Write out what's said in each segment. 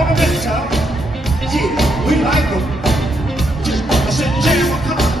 Yeah, we I said, jam come on.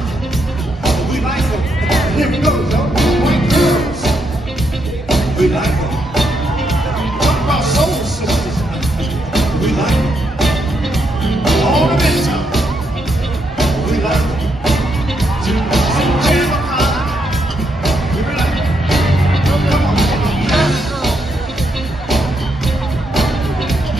We. Here we go. White girls. We like them.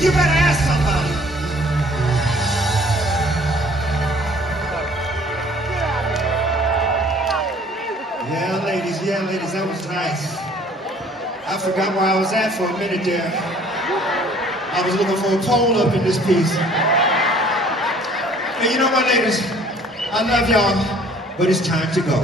You better ask somebody. Yeah, ladies, yeah, ladies, that was nice. I forgot where I was at for a minute there. I was looking for a pole up in this piece. And you know what, ladies? I love y'all, but it's time to go.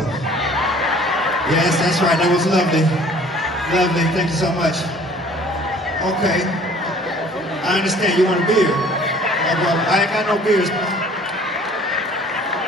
Yes, that's right, that was lovely. Lovely, thank you so much. Okay. I understand you want a beer. Uh, I ain't got no beers.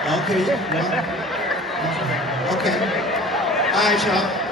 Okay, yeah. Uh, okay. All right, y'all.